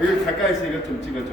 여기 가까이서 이것 좀 찍어줘.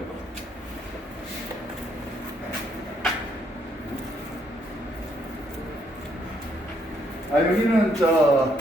아 여기는 저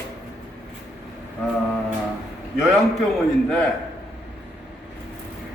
아, 요양병원인데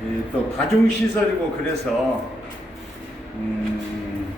이또 가중시설이고 그래서 음,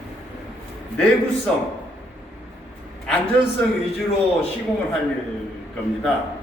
내구성, 안전성 위주로 시공을 할 겁니다.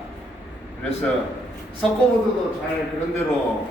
그래서 석고보드도 잘 그런 대로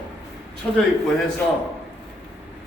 쳐져 있고 해서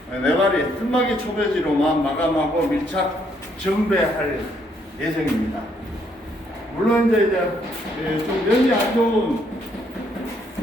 네 발이 뜸막이 초배지로만 마감하고 밀착 정배할 예정입니다. 물론 이제 이제 예, 좀 면이 안 좋은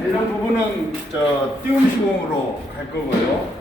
이런 부분은 저 띄움 시공으로 갈 거고요.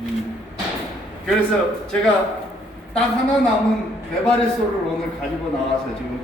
음. 그래서 제가 딱 하나 남은 네바리 솔을 오늘 가지고 나와서 지금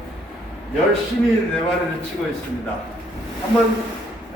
열심히 네바리를 치고 있습니다. 한번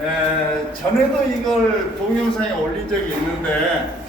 에, 전에도 이걸 동영상에 올린 적이 있는데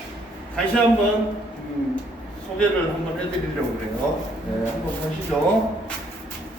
다시 한번 음, 소개를 한번 해드리려고 그래요. 네, 한번 보시죠.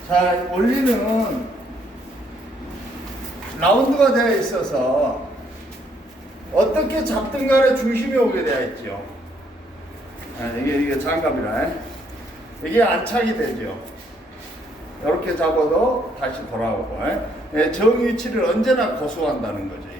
자, 올리는 라운드가 되어 있어서 어떻게 잡든 간에 중심이 오게 되어 있죠. 아, 이게, 이게 장갑이라. 이게 안착이 되죠. 이렇게 잡아도 다시 돌아오고. 예, 정 위치를 언제나 고수한다는 거죠, 이게.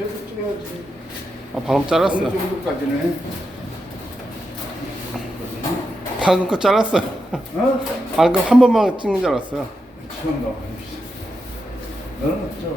계속 찍어야지. 아, 방금 잘랐어. 정도까지는. 방금 거 잘랐어요. 어? 방금 한 번만 찍는 줄 알았어요. 처음 나와. 너는 저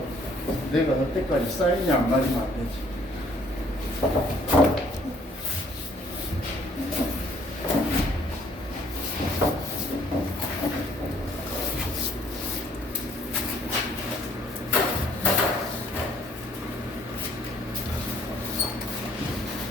내가 그때까지 사인이 안 맞으면 안 되지.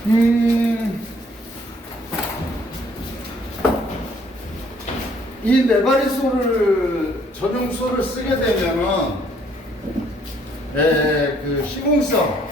음. 이 네바리 소를 전용 소를 쓰게 되면은 에, 그 시공성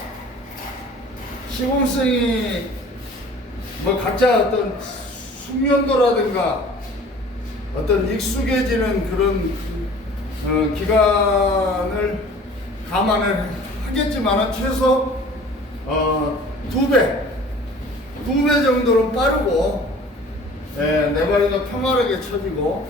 시공성이 뭐 각자 어떤 숙련도라든가 어떤 익숙해지는 그런 어, 기간을 감안을 하겠지만은 최소 어, 두 배, 두배 정도는 빠르고 예, 내 발에도 평화롭게 쳐지고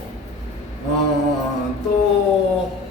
어, 또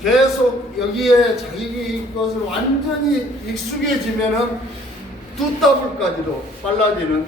계속 여기에 자기 것을 완전히 익숙해지면은 두 더블까지도 빨라지는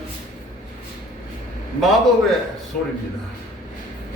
마법의 소리입니다.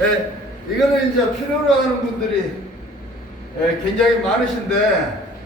예, 이거는 이제 필요로 하는 분들이 예, 굉장히 많으신데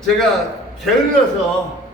제가 게을러서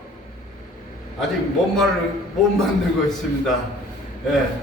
아직 못, 만, 못 만들고 있습니다. 예.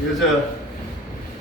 그래서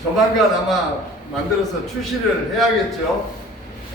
조만간 아마 만들어서 출시를 해야겠죠.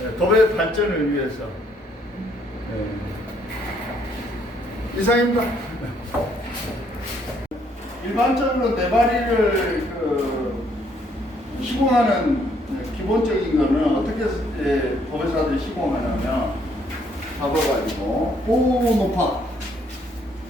예, 도배 발전을 위해서. 예. 이상입니다. 일반적으로 네바리를 그 시공하는 기본적인 거는 어떻게 예, 도배사들이 시공하냐면 잡아가지고 오 높아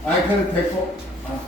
아이콘을 데리고. 아.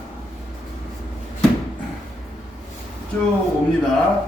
쭉 옵니다.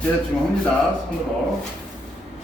대충 합니다. 손으로.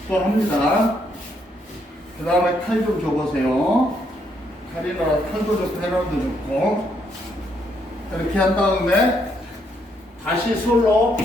또 합니다. 그 다음에 칼 좀 줘보세요. 칼이나 칼도 좋고 해랑도 좋고. 이렇게 한 다음에 다시 솔로.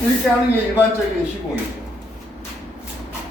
이렇게 하는 게 일반적인 시공이죠.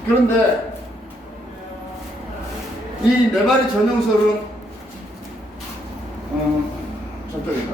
그런데 이네 마리 전용설은 어, 저쪽이다.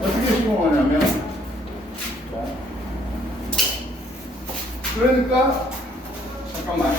어떻게 시공하냐면 자, 그러니까 잠깐만.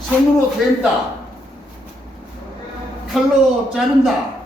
손으로 댄다. 칼로 자른다.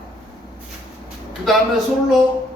그 다음에 솔로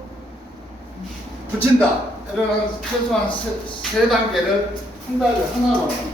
붙인다 이런 최소한 세, 세 단계를 한 달에 하나로 하는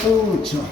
거예요. 그렇죠.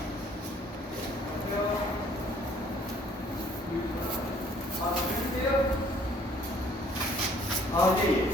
아, 예, 예.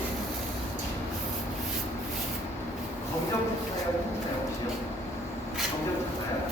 검정부터 사요, 혹시요? 검정부터 사요?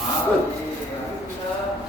아, 끝. 예, 예, 알겠습니다.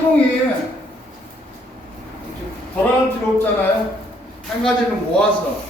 시공이 돌아갈 필요 없잖아요. 한 가지를 모아서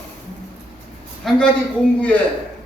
한 가지 공구에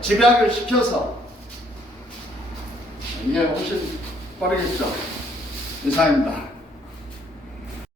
집약을 시켜서 이게 훨씬 빠르겠죠. 이상입니다.